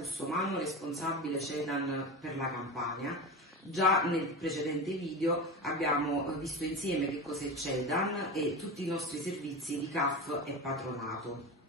Russomano, responsabile CEDAN per la Campania. Già nel precedente video abbiamo visto insieme che cos'è CEDAN e tutti i nostri servizi di CAF e patronato.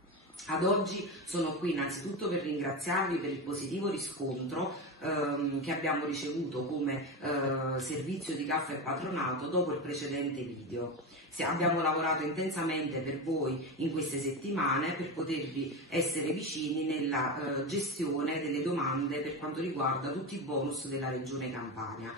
Ad oggi sono qui innanzitutto per ringraziarvi per il positivo riscontro ehm, che abbiamo ricevuto come eh, servizio di caffè e patronato dopo il precedente video. Se abbiamo lavorato intensamente per voi in queste settimane per potervi essere vicini nella eh, gestione delle domande per quanto riguarda tutti i bonus della Regione Campania.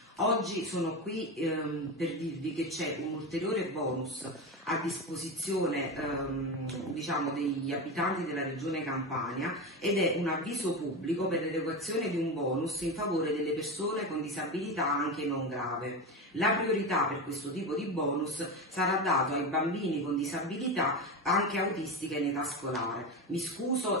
Oggi sono qui ehm, per dirvi che c'è un ulteriore bonus a disposizione ehm, diciamo, degli abitanti della regione Campania ed è un avviso pubblico per l'erogazione di un bonus in favore delle persone con disabilità anche non grave. La priorità per questo tipo di bonus sarà dato ai bambini con disabilità anche autistiche in età scolare. Mi scuso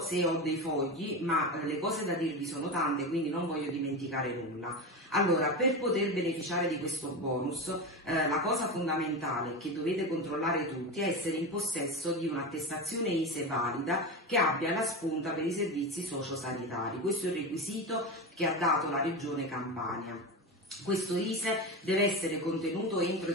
se ho dei fogli, ma eh, le cose da dirvi sono tante, quindi non voglio dimenticare nulla. Allora, per poter beneficiare di questo bonus, eh, la cosa fondamentale che dovete controllare tutti è essere in possesso di un'attestazione ISE valida che abbia la spunta per i servizi sociosanitari. Questo è il requisito che ha dato la Regione Campania. Questo ISE deve essere contenuto entro i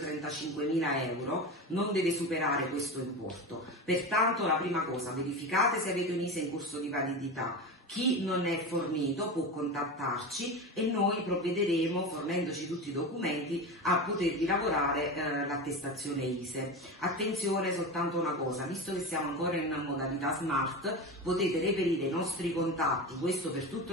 35.000 euro, non deve superare questo importo. Pertanto la prima cosa, verificate se avete un ISE in corso di validità, chi non è fornito può contattarci e noi provvederemo, fornendoci tutti i documenti, a potervi lavorare eh, l'attestazione ISE. Attenzione soltanto una cosa, visto che siamo ancora in modalità smart, potete reperire i nostri contatti, questo per tutto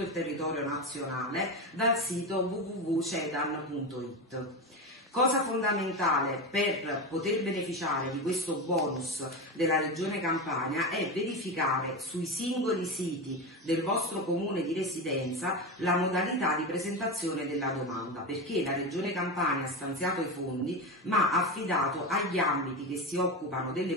il territorio nazionale, dal sito www.cedan.it. Cosa fondamentale per poter beneficiare di questo bonus della Regione Campania è verificare sui singoli siti del vostro comune di residenza la modalità di presentazione della domanda, perché la Regione Campania ha stanziato i fondi ma ha affidato agli ambiti che si occupano delle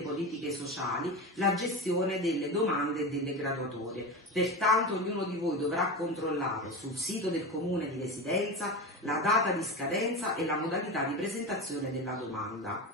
politiche sociali la gestione delle domande e delle graduatorie. Pertanto ognuno di voi dovrà controllare sul sito del comune di residenza la data di scadenza e la modalità di presentazione della domanda.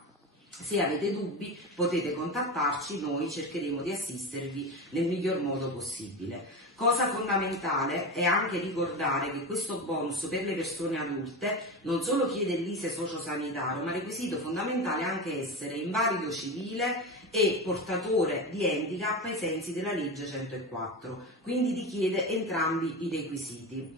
Se avete dubbi potete contattarci, noi cercheremo di assistervi nel miglior modo possibile. Cosa fondamentale è anche ricordare che questo bonus per le persone adulte non solo chiede l'ISE sociosanitario, ma requisito fondamentale è anche essere invalido civile e portatore di handicap ai sensi della legge 104, quindi richiede entrambi i requisiti.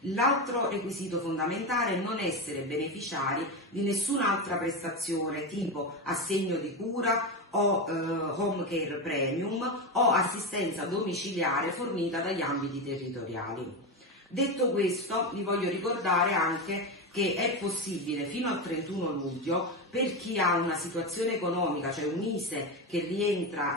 L'altro requisito fondamentale è non essere beneficiari di nessun'altra prestazione tipo assegno di cura o eh, home care premium o assistenza domiciliare fornita dagli ambiti territoriali. Detto questo, vi voglio ricordare anche che è possibile fino al 31 luglio per chi ha una situazione economica, cioè un ISE che rientra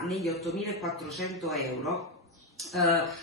negli 8.400 euro,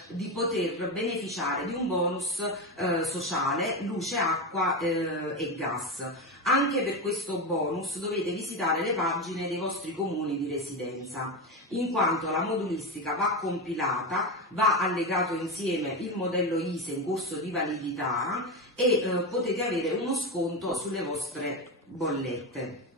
di poter beneficiare di un bonus eh, sociale luce, acqua eh, e gas. Anche per questo bonus dovete visitare le pagine dei vostri comuni di residenza, in quanto la modulistica va compilata, va allegato insieme il modello ISE in corso di validità e eh, potete avere uno sconto sulle vostre bollette.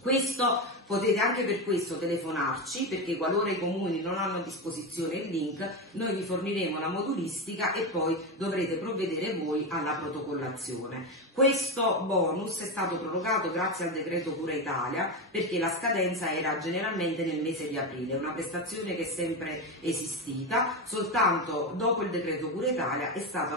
Questo potete anche per questo telefonarci perché qualora i comuni non hanno a disposizione il link noi vi forniremo la modulistica e poi dovrete provvedere voi alla protocollazione. Questo bonus è stato prorogato grazie al decreto Cura Italia perché la scadenza era generalmente nel mese di aprile, una prestazione che è sempre esistita, soltanto dopo il decreto Cura Italia è stata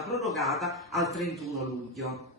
prorogata al 31 luglio.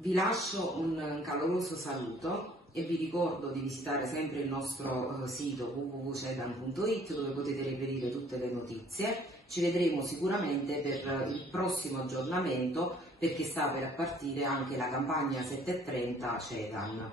Vi lascio un caloroso saluto e vi ricordo di visitare sempre il nostro eh, sito www.cedan.it dove potete reperire tutte le notizie. Ci vedremo sicuramente per il prossimo aggiornamento perché sta per partire anche la campagna 730 CEDAN.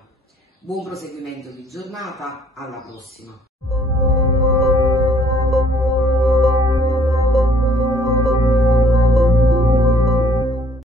Buon proseguimento di giornata, alla prossima!